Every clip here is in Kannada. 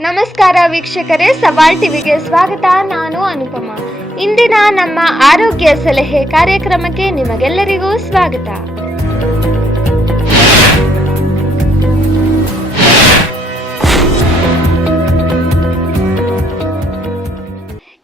ನಮಸ್ಕಾರ ವೀಕ್ಷಕರೇ ಸವಾಲ್ ಟಿವಿಗೆ ಸ್ವಾಗತ. ನಾನು ಅನುಪಮ. ಇಂದಿನ ನಮ್ಮ ಆರೋಗ್ಯ ಸಲಹೆ ಕಾರ್ಯಕ್ರಮಕ್ಕೆ ನಿಮಗೆಲ್ಲರಿಗೂ ಸ್ವಾಗತ.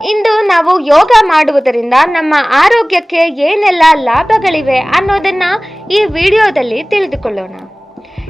ಇಂದು ನಾವು ಯೋಗ ಮಾಡುವುದರಿಂದ ನಮ್ಮ ಆರೋಗ್ಯಕ್ಕೆ ಏನೆಲ್ಲ ಲಾಭಗಳಿವೆ ಅನ್ನೋದನ್ನ ಈ ವಿಡಿಯೋದಲ್ಲಿ ತಿಳಿದುಕೊಳ್ಳೋಣ.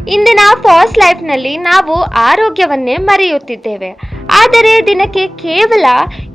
ಇಂದಿನ ಫಾಸ್ಟ್ ಲೈಫ್ನಲ್ಲಿ ನಾವು ಆರೋಗ್ಯವನ್ನೇ ಮರೆಯುತ್ತಿದ್ದೇವೆ. ಆದರೆ ದಿನಕ್ಕೆ ಕೇವಲ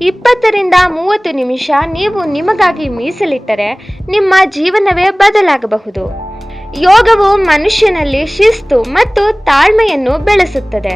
ಇಪ್ಪತ್ತರಿಂದ ಮೂವತ್ತು ನಿಮಿಷ ನೀವು ನಿಮಗಾಗಿ ಮೀಸಲಿಟ್ಟರೆ ನಿಮ್ಮ ಜೀವನವೇ ಬದಲಾಗಬಹುದು. ಯೋಗವು ಮನುಷ್ಯನಲ್ಲಿ ಶಿಸ್ತು ಮತ್ತು ತಾಳ್ಮೆಯನ್ನು ಬೆಳೆಸುತ್ತದೆ.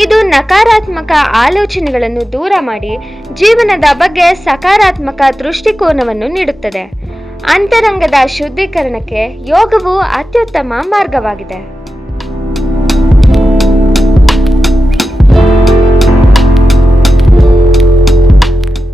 ಇದು ನಕಾರಾತ್ಮಕ ಆಲೋಚನೆಗಳನ್ನು ದೂರ ಮಾಡಿ ಜೀವನದ ಬಗ್ಗೆ ಸಕಾರಾತ್ಮಕ ದೃಷ್ಟಿಕೋನವನ್ನು ನೀಡುತ್ತದೆ. ಅಂತರಂಗದ ಶುದ್ಧೀಕರಣಕ್ಕೆ ಯೋಗವು ಅತ್ಯುತ್ತಮ ಮಾರ್ಗವಾಗಿದೆ.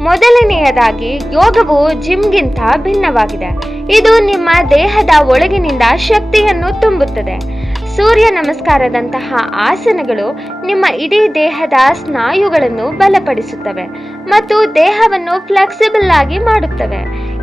ಮೊದಲನೆಯದಾಗಿ ಯೋಗವು ಜಿಮ್ಗಿಂತ ಭಿನ್ನವಾಗಿದೆ. ಇದು ನಿಮ್ಮ ದೇಹದ ಒಳಗಿನಿಂದ ಶಕ್ತಿಯನ್ನು ತುಂಬುತ್ತದೆ. ಸೂರ್ಯ ನಮಸ್ಕಾರದಂತಹ ಆಸನಗಳು ನಿಮ್ಮ ಇಡೀ ದೇಹದ ಸ್ನಾಯುಗಳನ್ನು ಬಲಪಡಿಸುತ್ತವೆ ಮತ್ತು ದೇಹವನ್ನು ಫ್ಲೆಕ್ಸಿಬಲ್ ಆಗಿ ಮಾಡುತ್ತವೆ.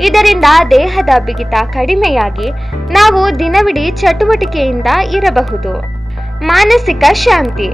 ಇದರಿಂದ ದೇಹದ ಬಿಗಿತ ಕಡಿಮೆಯಾಗಿ ನಾವು ದಿನವಿಡೀ ಚಟುವಟಿಕೆಯಿಂದ ಇರಬಹುದು. ಮಾನಸಿಕ ಶಾಂತಿ.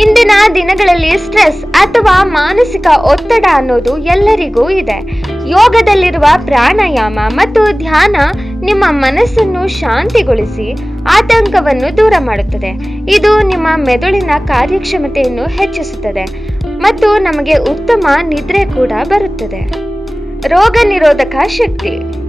ಇಂದಿನ ದಿನಗಳಲ್ಲಿ ಸ್ಟ್ರೆಸ್ ಅಥವಾ ಮಾನಸಿಕ ಒತ್ತಡ ಅನ್ನೋದು ಎಲ್ಲರಿಗೂ ಇದೆ. ಯೋಗದಲ್ಲಿರುವ ಪ್ರಾಣಾಯಾಮ ಮತ್ತು ಧ್ಯಾನ ನಿಮ್ಮ ಮನಸ್ಸನ್ನು ಶಾಂತಿಗೊಳಿಸಿ ಆತಂಕವನ್ನು ದೂರ ಮಾಡುತ್ತದೆ. ಇದು ನಿಮ್ಮ ಮೆದುಳಿನ ಕಾರ್ಯಕ್ಷಮತೆಯನ್ನು ಹೆಚ್ಚಿಸುತ್ತದೆ ಮತ್ತು ನಮಗೆ ಉತ್ತಮ ನಿದ್ರೆ ಕೂಡ ಬರುತ್ತದೆ. ರೋಗ ನಿರೋಧಕ ಶಕ್ತಿ.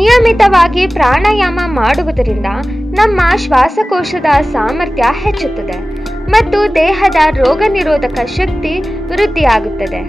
ನಿಯಮಿತವಾಗಿ ಪ್ರಾಣಾಯಾಮ ಮಾಡುವುದರಿಂದ ನಮ್ಮ ಶ್ವಾಸಕೋಶದ ಸಾಮರ್ಥ್ಯ ಹೆಚ್ಚುತ್ತದೆ ಮತ್ತು ದೇಹದ ರೋಗ ನಿರೋಧಕ ಶಕ್ತಿ ವೃದ್ಧಿಯಾಗುತ್ತದೆ.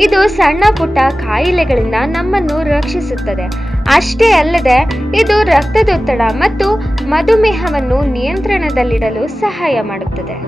ಇದು ಸಣ್ಣ ಪುಟ್ಟ ಕಾಯಿಲೆಗಳಿಂದ ನಮ್ಮನ್ನು ರಕ್ಷಿಸುತ್ತದೆ. ಅಷ್ಟೇ ಅಲ್ಲದೆ ಇದು ರಕ್ತದೊತ್ತಡ ಮತ್ತು ಮಧುಮೇಹವನ್ನು ನಿಯಂತ್ರಣದಲ್ಲಿಡಲು ಸಹಾಯ ಮಾಡುತ್ತದೆ.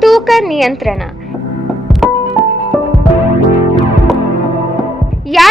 ತೂಕ ನಿಯಂತ್ರಣ.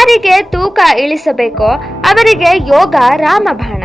ಯಾರಿಗೆ ತೂಕ ಇಳಿಸಬೇಕೋ ಅವರಿಗೆ ಯೋಗ ರಾಮಬಾಣ.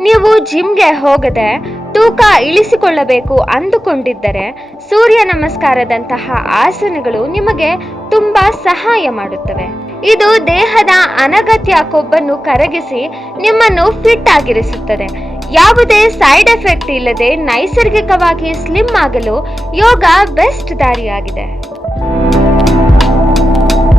ನೀವು ಜಿಮ್ಗೆ ಹೋಗದೆ ತೂಕ ಇಳಿಸಿಕೊಳ್ಳಬೇಕು ಅಂದುಕೊಂಡಿದ್ದರೆ ಸೂರ್ಯ ನಮಸ್ಕಾರದಂತಹ ಆಸನಗಳು ನಿಮಗೆ ತುಂಬಾ ಸಹಾಯ ಮಾಡುತ್ತವೆ. ಇದು ದೇಹದ ಅನಗತ್ಯ ಕೊಬ್ಬನ್ನು ಕರಗಿಸಿ ನಿಮ್ಮನ್ನು ಫಿಟ್ ಆಗಿರಿಸುತ್ತದೆ. ಯಾವುದೇ ಸೈಡ್ ಎಫೆಕ್ಟ್ ಇಲ್ಲದೆ ನೈಸರ್ಗಿಕವಾಗಿ ಸ್ಲಿಮ್ ಆಗಲು ಯೋಗ ಬೆಸ್ಟ್ ದಾರಿಯಾಗಿದೆ.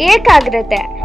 ಏಕಾಗ್ರತೆ.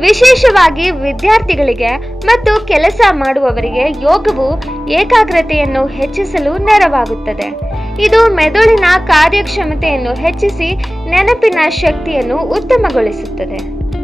ವಿಶೇಷವಾಗಿ ವಿದ್ಯಾರ್ಥಿಗಳಿಗೆ ಮತ್ತು ಕೆಲಸ ಮಾಡುವವರಿಗೆ ಯೋಗವು ಏಕಾಗ್ರತೆಯನ್ನು ಹೆಚ್ಚಿಸಲು ನೆರವಾಗುತ್ತದೆ. ಇದು ಮೆದುಳಿನ ಕಾರ್ಯಕ್ಷಮತೆಯನ್ನು ಹೆಚ್ಚಿಸಿ ನೆನಪಿನ ಶಕ್ತಿಯನ್ನು ಉತ್ತಮಗೊಳಿಸುತ್ತದೆ.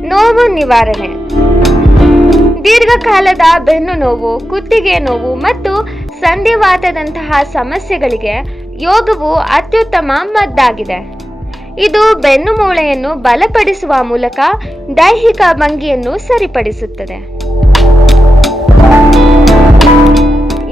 ನೋವು ನಿವಾರಣೆ. ದೀರ್ಘಕಾಲದ ಬೆನ್ನು ನೋವು, ಕುತ್ತಿಗೆ ನೋವು ಮತ್ತು ಸಂಧಿವಾತದಂತಹ ಸಮಸ್ಯೆಗಳಿಗೆ ಯೋಗವು ಅತ್ಯುತ್ತಮ ಮದ್ದಾಗಿದೆ. ಇದು ಬೆನ್ನು ಮೂಳೆಯನ್ನು ಬಲಪಡಿಸುವ ಮೂಲಕ ದೈಹಿಕ ಭಂಗಿಯನ್ನು ಸರಿಪಡಿಸುತ್ತದೆ.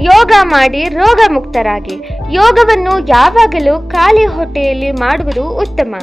ಯೋಗ ಮಾಡಿ ರೋಗ ಮುಕ್ತರಾಗಿ ಯೋಗವನ್ನು ಯಾವಾಗಲೂ ಖಾಲಿ ಹೊಟ್ಟೆಯಲ್ಲಿ ಮಾಡುವುದು ಉತ್ತಮ.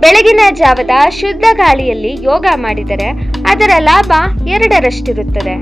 ಬೆಳಗಿನ ಜಾವದ ಶುದ್ಧ ಗಾಳಿಯಲ್ಲಿ ಯೋಗ ಮಾಡಿದರೆ ಅದರ ಲಾಭ ಎರಡರಷ್ಟಿರುತ್ತದೆ.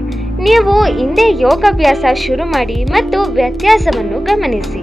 ನೀವು ಹಿಂದೆ ಯೋಗಾಭ್ಯಾಸ ಶುರು ಮಾಡಿ ಮತ್ತು ವ್ಯತ್ಯಾಸವನ್ನು ಗಮನಿಸಿ.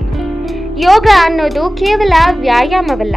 ಯೋಗ ಅನ್ನೋದು ಕೇವಲ ವ್ಯಾಯಾಮವಲ್ಲ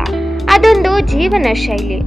ಅದೊಂದು ಜೀವನ ಶೈಲಿ.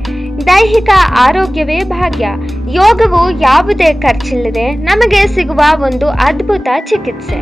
ದೈಹಿಕ ಆರೋಗ್ಯವೇ ಭಾಗ್ಯ. ಯೋಗವು ಯಾವುದೇ ಖರ್ಚಿಲ್ಲದೆ ನಮಗೆ ಸಿಗುವ ಒಂದು ಅದ್ಭುತ ಚಿಕಿತ್ಸೆ.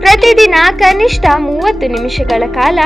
ಪ್ರತಿದಿನ ಕನಿಷ್ಠ ಮೂವತ್ತು ನಿಮಿಷಗಳ ಕಾಲ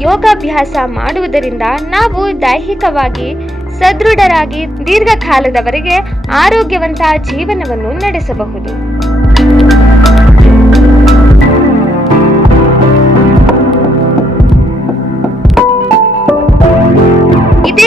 ಯೋಗಾಭ್ಯಾಸ ಮಾಡುವುದರಿಂದ ನಾವು ದೈಹಿಕವಾಗಿ ಸದೃಢರಾಗಿ ದೀರ್ಘಕಾಲದವರೆಗೆ ಆರೋಗ್ಯವಂತ ಜೀವನವನ್ನು ನಡೆಸಬಹುದು.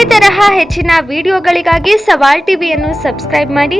ಇದೇ ತರಹ ಹೆಚ್ಚಿನ ವಿಡಿಯೋಗಳಿಗಾಗಿ ಸವಾಲ್ ಟಿವಿಯನ್ನು ಸಬ್ಸ್ಕ್ರೈಬ್ ಮಾಡಿ,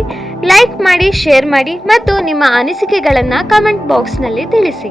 ಲೈಕ್ ಮಾಡಿ, ಶೇರ್ ಮಾಡಿ ಮತ್ತು ನಿಮ್ಮ ಅನಿಸಿಕೆಗಳನ್ನು ಕಮೆಂಟ್ ಬಾಕ್ಸ್ನಲ್ಲಿ ತಿಳಿಸಿ.